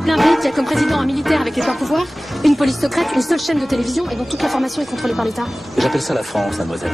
peupler un pays qui a comme président un militaire avec les pleins pouvoirs, une police secrète, une seule chaîne de télévision et dont toute l'information est contrôlée par l'État J'appelle ça la France, mademoiselle.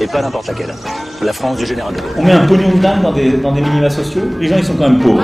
Et pas n'importe laquelle. La France du général de Gaulle. On met un pognon de dingue dans des, dans des minima sociaux, les gens ils sont quand même pauvres.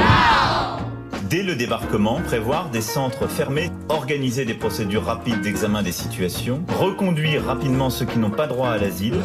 Dès le débarquement, prévoir des centres fermés, organiser des procédures rapides d'examen des situations, reconduire rapidement ceux qui n'ont pas droit à l'asile.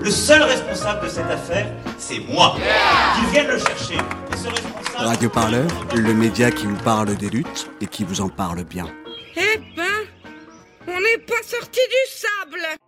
Le seul responsable de cette affaire, c'est moi. Qu'ils viennent le chercher. Et ce responsable... Radio Parleur, le média qui vous parle des luttes et qui vous en parle bien. Eh ben, on n'est pas sorti du sable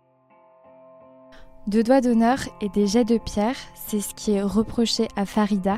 Deux doigts d'honneur et des jets de pierre, c'est ce qui est reproché à Farida.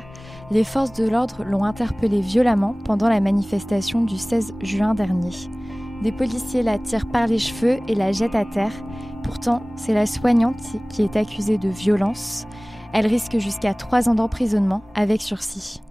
Les forces de l'ordre l'ont interpellée violemment pendant la manifestation du 16 juin dernier. Des policiers la tirent par les cheveux et la jettent à terre. C'est la soignante qui est accusée de violence. Elle risque jusqu'à trois ans d'emprisonnement avec sursis.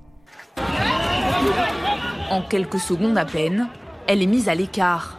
En quelques secondes à peine, elle est mise à l'écart.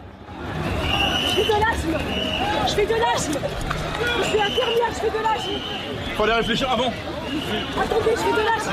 Je fais de l'asthme Je fais de l'asthme Je suis infirmière, je fais de l'asthme Fallait réfléchir avant Attendez, je fais de l'asthme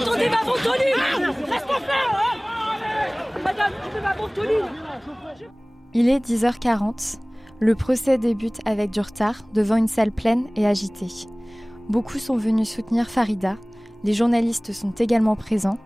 Attendez ma ventoline Reste en faire Il est 10h40. Le procès débute avec du retard devant une salle pleine et agitée. Beaucoup sont venus soutenir Farida. Les journalistes sont également présents.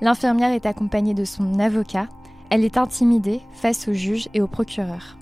L'infirmière est accompagnée de son avocat. Elle est intimidée face au juge et au procureur.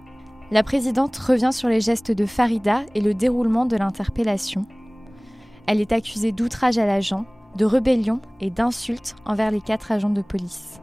La présidente revient sur les gestes de Farida et le déroulement de l'interpellation. Elle est accusée d'outrage à l'agent, de rébellion et d'insulte envers les quatre agents de police.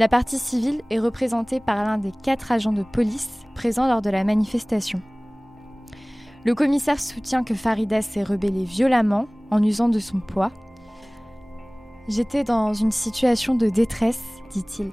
La partie civile est représentée par l'un des quatre agents de police présents lors de la manifestation. Le commissaire soutient que Farida s'est rebellée violemment en usant de son poids. J'étais dans une situation de détresse, dit-il.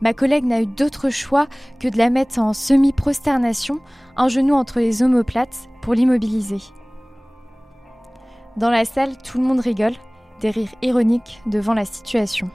Ma collègue n'a eu d'autre choix que de la mettre en semi-prosternation, un genou entre les omoplates, pour l'immobiliser. Dans la salle, tout le monde rigole, des rires ironiques devant la situation.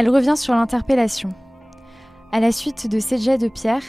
Elle revient sur l'interpellation. À la suite de ces jets de pierre,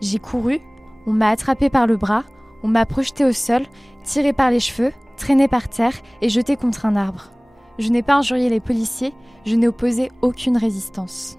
j'ai couru, on m'a attrapé par le bras, on m'a projeté au sol, tiré par les cheveux, traîné par terre et jeté contre un arbre. Je n'ai pas injurié les policiers, je n'ai opposé aucune résistance.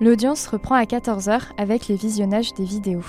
L'audience reprend à 14h avec les visionnages des vidéos.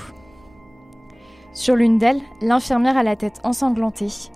Sur l'une d'elles, l'infirmière a la tête ensanglantée.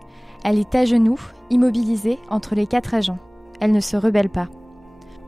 Elle est à genoux, immobilisée entre les quatre agents. Elle ne se rebelle pas.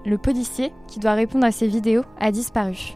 Le policier, qui doit répondre à ces vidéos, a disparu.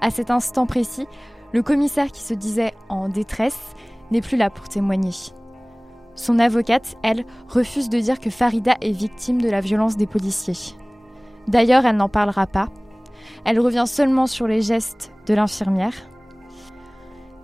À cet instant précis, le commissaire qui se disait en détresse n'est plus là pour témoigner. Son avocate, elle, refuse de dire que Farida est victime de la violence des policiers. D'ailleurs, elle n'en parlera pas. Elle revient seulement sur les gestes de l'infirmière.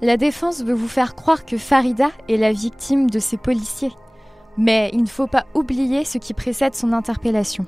La défense veut vous faire croire que Farida est la victime de ces policiers. Mais il ne faut pas oublier ce qui précède son interpellation.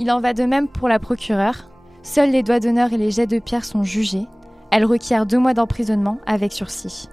Il en va de même pour la procureure. Seuls les doigts d'honneur et les jets de pierre sont jugés. Elle requiert deux mois d'emprisonnement avec sursis.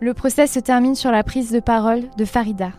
Le procès se termine sur la prise de parole de Farida.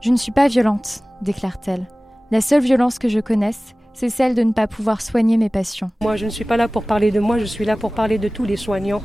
Je ne suis pas violente, déclare-t-elle. La seule violence que je connaisse, c'est celle de ne pas pouvoir soigner mes patients. Moi, je ne suis pas là pour parler de moi, je suis là pour parler de tous les soignants.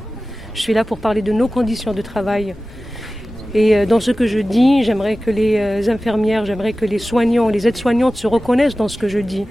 Je suis là pour parler de nos conditions de travail. Et dans ce que je dis, j'aimerais que les infirmières, j'aimerais que les soignants, les aides-soignantes se reconnaissent dans ce que je dis.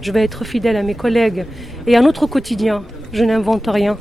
Je vais être fidèle à mes collègues et à notre quotidien. Je n'invente rien.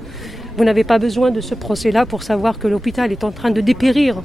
Vous n'avez pas besoin de ce procès-là pour savoir que l'hôpital est en train de dépérir.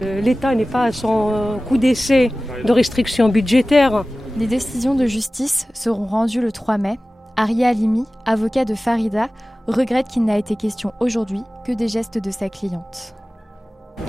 L'État n'est pas à son coup d'essai de restrictions budgétaires. Les décisions de justice seront rendues le 3 mai. Aria Alimi, avocat de Farida, regrette qu'il n'a été question aujourd'hui que des gestes de sa cliente.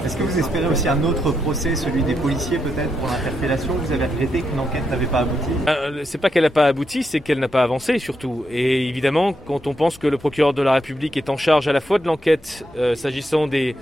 Est-ce que vous espérez aussi un autre procès, celui des policiers peut-être pour l'interpellation? Vous avez regretté qu'une enquête n'avait pas abouti? Euh, C'est pas qu'elle n'a pas abouti, c'est qu'elle n'a pas avancé surtout. Et évidemment, quand on pense que le procureur de la République est en charge à la fois de l'enquête euh, s'agissant des,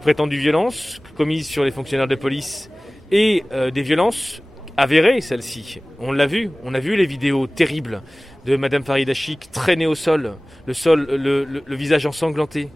prétendues violences commises sur les fonctionnaires de police et euh, des violences avérées, celles-ci. On l'a vu, on a vu les vidéos terribles de Madame Farida Chic traînée au sol, le sol, le visage ensanglanté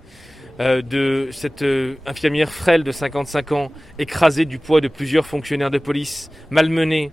de cette infirmière frêle de 55 ans, écrasée du poids de plusieurs fonctionnaires de police, malmenée,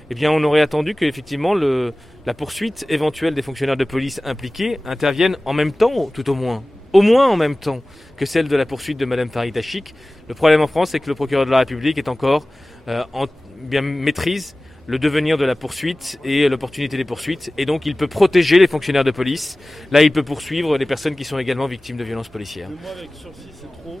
eh bien on aurait attendu qu'effectivement la poursuite éventuelle des fonctionnaires de police impliqués intervienne en même temps, tout au moins. au moins en même temps que celle de la poursuite de Mme Farida Chic. Le problème en France, c'est que le procureur de la République est encore euh, en bien maîtrise le devenir de la poursuite et l'opportunité des poursuites. Et donc, il peut protéger les fonctionnaires de police. Là, il peut poursuivre les personnes qui sont également victimes de violences policières. avec sursis, c'est trop.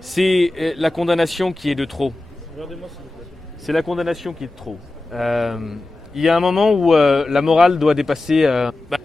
C'est euh, la condamnation qui est de trop. C'est la condamnation qui est de trop. Euh, il y a un moment où euh, la morale doit dépasser, bah,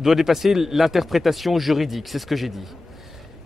doit dépasser l'interprétation juridique. C'est ce que j'ai dit.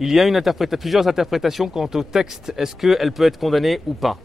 Il y a une plusieurs interprétations quant au texte. Est-ce qu'elle peut être condamnée ou pas?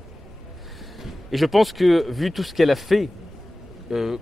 Et je pense que, vu tout ce qu'elle a fait,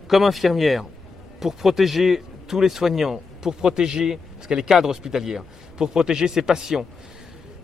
comme infirmière, pour protéger tous les soignants, pour protéger, parce qu'elle est cadre hospitalière, pour protéger ses patients,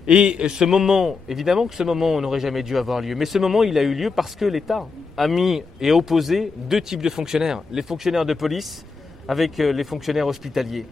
et ce moment, évidemment que ce moment n'aurait jamais dû avoir lieu, mais ce moment il a eu lieu parce que l'État a mis et opposé deux types de fonctionnaires, les fonctionnaires de police avec euh, les fonctionnaires hospitaliers.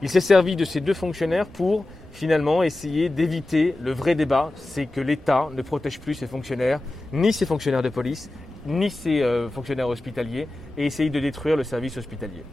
Il s'est servi de ces deux fonctionnaires pour finalement essayer d'éviter le vrai débat, c'est que l'État ne protège plus ses fonctionnaires, ni ses fonctionnaires de police, ni ses euh, fonctionnaires hospitaliers, et essayer de détruire le service hospitalier.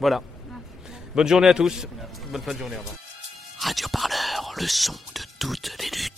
Voilà. Bonne journée à tous. Bonne fin de journée. Radio Parleur, le son de toutes les luttes.